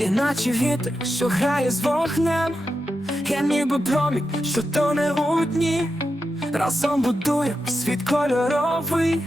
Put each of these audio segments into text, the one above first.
Ти наче вітер, що грає з вогнем, я ніби промінь, що тоне у дні, разом будуєм світ кольоровий,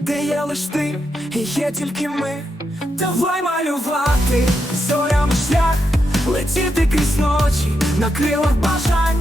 де є лиш ти і є тільки ми. Давай малювати зорями шлях, летіти крізь ночі на крилах бажань.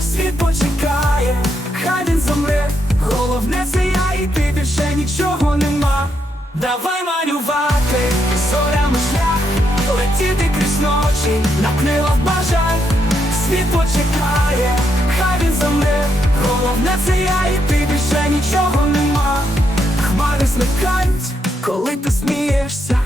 Світ почекає, хай він замре, головне це я і ти більше нічого нема. Давай малювати зорями шлях, летіти крізь ночі на крилах бажань. Світ почекає, хай він замре, головне це я і ти більше нічого нема. Хмари зникають, коли ти смієшся,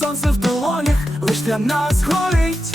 сонце в долонях лиш для нас горить.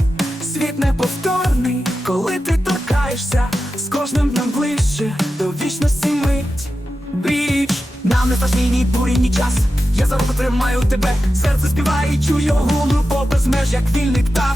Світ неповторний, коли ти торкаєшся, з кожним днем ближче до вічності мить. Біч, нам не страшні ні бурі, ні час. Я за руку тримаю тебе, серце співає, чую гулу по меж, як вільний птах.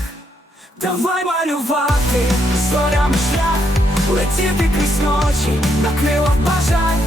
Давай малювати зорями шлях, летіти крізь ночі на крилах бажань.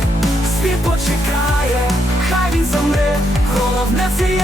Світ почекає, хай він замре, головне це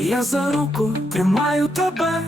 Я за руку тримаю тебе,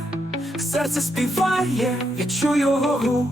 серце співає, я чую гору.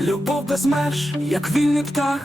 Любов без меж, як вільний птах.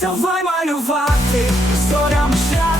Давай малювати зорями шлях,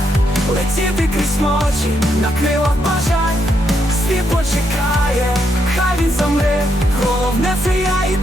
летіти крізь ночі на крилах бажань. Світ почекає, хай він замре, головне це я і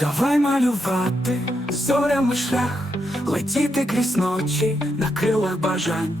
Давай малювати зорями шлях, летіти крізь ночі на крилах бажань.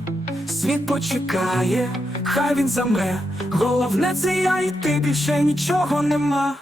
Світ почекає, хай він замре. Головне це я і ти більше нічого нема.